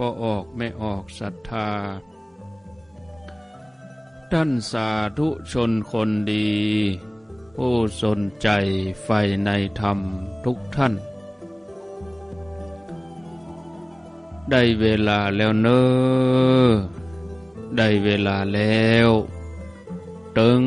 ปออกไม่ออกศรัทธา ท่านสาธุชนคนดี ผู้สนใจใฝ่ในธรรมทุกท่าน ได้เวลาแล้วเนอได้เวลาแล้วตึง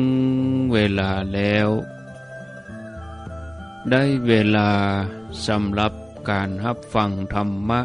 เวลาแล้ว ได้เวลาสำหรับการรับฟังธรรมะ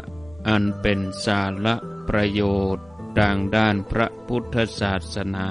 อันเป็นสาระประโยชน์ทางด้านพระพุทธศาสนา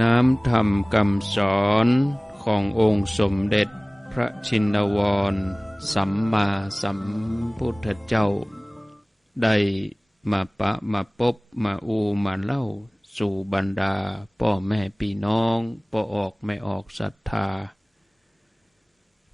น้ำธรรมคำสอนขององค์สมเด็จพระชินวร สัมมาสัมพุทธเจ้า ได้มาปะมาปบมาอูมาเล่า สู่บรรดา พ่อแม่พี่น้องปอออกไม่ออกศรัทธา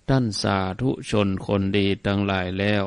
ท่านสาธุชนคนดีทั้งหลายแล้ว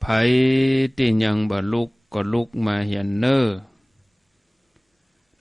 ไผที่ยังบ่ลุกก็ลุกมาเหียนเนอ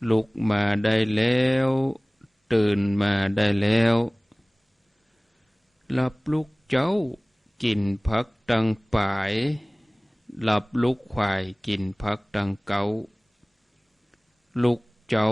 ลุกมาได้แล้ว ตื่นมาได้แล้วหลับลุกเจ้ากินพักตังป่ายหลับลุกควายกินพักตังเกาลุกเจ้า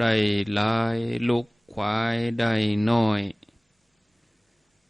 ได้ลาย ลุกควายได้น้อย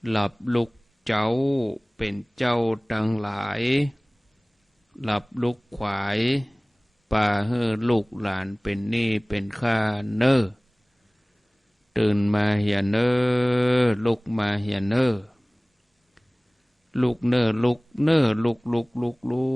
หลับลุกเจ้าเป็นเจ้าตังหลาย หลับลุกขวายป่าเฮอลูกหลานเป็นนี่เป็นข้าเนอตื่นมาเหียเนอลุกมาเหียเนอลุกเนอลุกเนอลุกลุกลุกลุ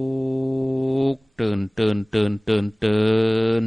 กตื่นตื่นตื่นตื่นตื่น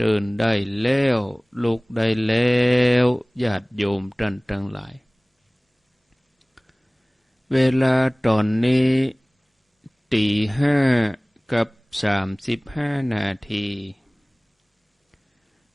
ตื่นได้แล้วลุกได้แล้วญาติโยมท่านทั้งหลาย เวลาตอนนี้ตีห้ากับสามสิบห้านาที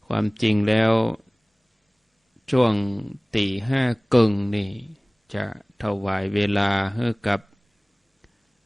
ความจริงแล้ว ช่วงตีห้ากึ่งนี่ จะถวายเวลาให้กับ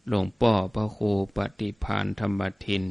หลวงป่อพระครูปฏิพานธรรมทิน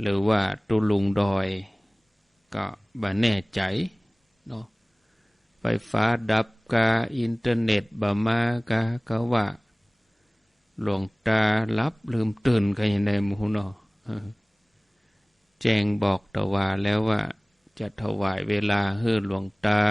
หรือว่าตุลุงดอย ก็บ่แน่ใจเนาะไฟฟ้าดับกาอินเทอร์เน็ตบ่มากาก็ว่า หลวงตารับลืมตื่นกันยังไงมูเนาะแจ้งบอกตวาแล้วว่า จะถวายเวลาให้หลวงตา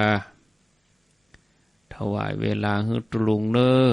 ถวายเวลาให้ตุลุงเนอ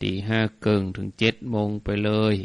ตีห้าเกิงถึงเจ็ดโมงไปเลย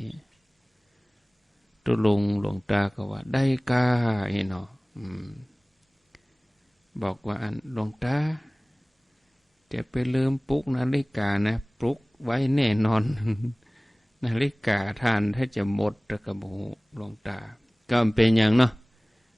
ตุลุงหลวงตาก็ว่า ได้กาเห็นเนาะบอกว่าอันหลวงตาจะไปลืมปลุกนาฬิกานะปลุกไว้แน่นอน นาฬิกาทานถ้าจะหมดตะกระบูหลวงตา ก็เป็นอย่างเนาะ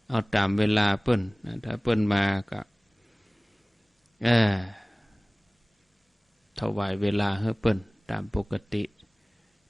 เอาตามเวลาเปิ้นถ้าเปิ้นมาก็เออถวายเวลาให้เปิ้นตามปกติ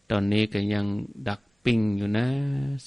ตอนนี้ก็ยังดัก ปิงอยู่นะ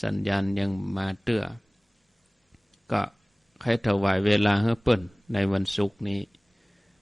สัญญาณยังมาเตื้อ ก็ให้ถวายเวลาให้เปิ้นในวันศุกร์นี้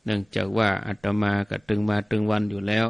เนื่องจากว่าอาตมาก็ตึงมาตึงวันอยู่แล้ว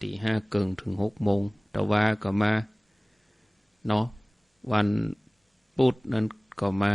ตีห้าเกิงถึงหกโมง แต่ว่าก็มาเนาะวันพุธนั้นก็มา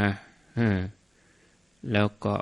แล้วก็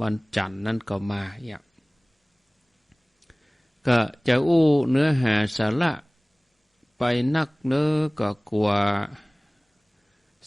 วันจันทร์นั้นก็มาอย่างก็จะอู้เนื้อหาสาระ ไปนักเนื้อก็กลัว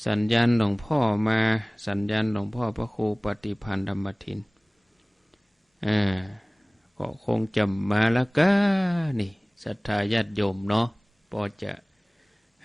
สัญญาณหลวงพ่อมาสัญญาณหลวงพ่อพระครูปฏิพันธ์ธรรมทินอ่าก็คงจำมาแล้วก็นี่ศรัทธาญาติโยมเนาะพอจะ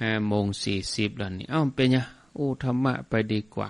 ห้าโมงสี่สิบแล้วนี่อ้าวเป็นยังอู้ธรรมะไปดีกว่า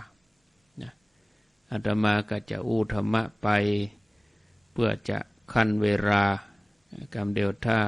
นะอาตมาก็จะอู้ธรรมะไป เพื่อจะคันเวลา กรรมเดียวถ้า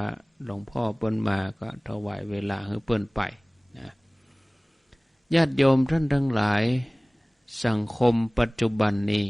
หลวงพ่อเปิ้นมาก็ถวายเวลาให้เปิ้นไปนะญาติโยมท่านทั้งหลาย สังคมปัจจุบันนี้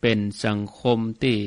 เป็นสังคมที่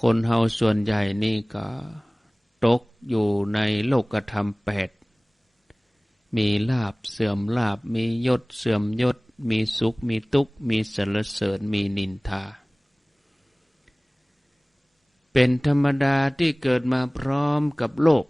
คนเฮาส่วนใหญ่นี่ก็ตกอยู่ในโลกธรรมแปด มีลาบเสื่อมลาบ มียศเสื่อมยศ มีสุข มีทุกข์ มีสรรเสริญ มีนินทา เป็นธรรมดาที่เกิดมาพร้อมกับโลก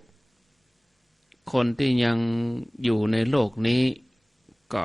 คนที่ยังอยู่ในโลกนี้ ก็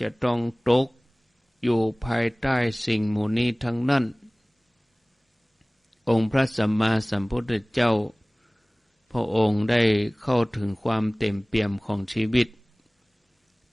จะต้องตกอยู่ภายใต้สิ่งหมู่นี้ทั้งนั้น องค์พระสัมมาสัมพุทธเจ้า พระองค์ได้เข้าถึงความเต็มเปี่ยมของชีวิต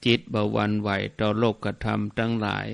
จิตบวันไหวต่อโลกธรรมทั้งหลาย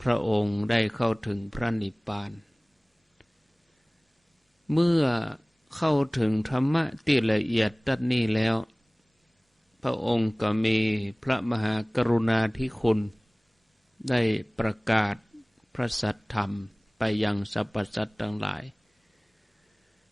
พระองค์ได้เข้าถึงพระนิพพาน เมื่อเข้าถึงธรรมะที่ละเอียดตัดนี้แล้ว พระองค์ก็มีพระมหากรุณาธิคุณ ได้ประกาศพระสัทธรรมไปยังสรรพสัตว์ทั้งหลาย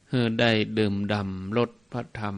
เพื่อได้ดื่มดำรสพระธรรม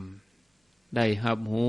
ได้หับหู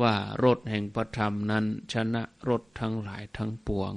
ว่ารสแห่งพระธรรมนั้นชนะรสทั้งหลายทั้งปวง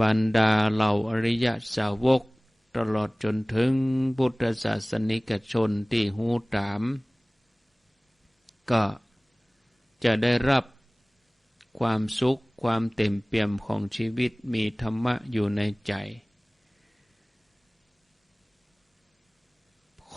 บรรดาเหล่าอริยสาวก ตลอดจนถึงพุทธศาสนิกชนที่หูตาม ก็จะได้รับความสุขความเต็มเปี่ยมของชีวิตมีธรรมะอยู่ในใจ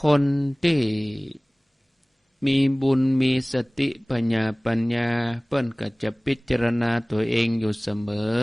คนที่มีบุญมีสติปัญญาปัญญา เปิ้นก็จะพิจารณาตัวเองอยู่เสมอ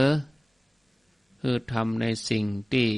คือทำในสิ่งที่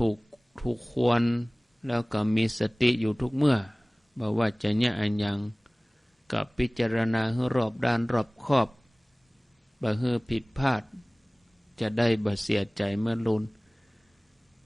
ถูกถูกควรแล้วก็มีสติอยู่ทุกเมื่อบอกว่าจะเนี่ยอันยังกับพิจารณาให้รอบด้านรอบครอบบ่เฮือผิดพลาด จะได้บ่เสียใจเมื่อลุน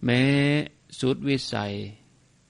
แม้สุดวิสัย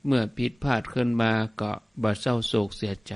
เมื่อผิดพลาดขึ้นมาก็บ่เศร้าโศกเสียใจ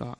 ก็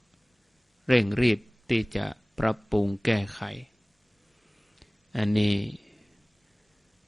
เร่งรีบที่จะปรับปรุงแก้ไข อันนี้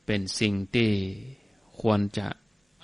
เป็นสิ่งที่ ควรจะ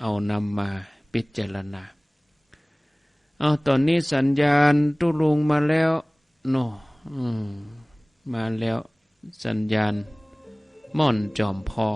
เอานำมาพิจารณา เอาตอนนี้สัญญาณตุลุงมาแล้วโนมมาแล้วสัญญาณ ม่อนจอมพอ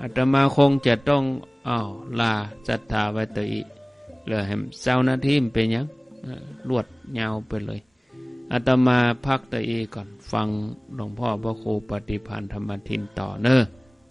อาตมาคงจะต้องอ้าวลาศรัทธาไว้ตัวอีเหลือแหมเศร้านาทีมเป็นยังลวดยาวไปเลยอาตมาพักตัวอีก่อนฟังหลวงพ่อพระครูปฏิพันธ์ธรรมทินต่อเนอะ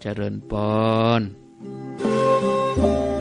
เจริญปอน Thank you.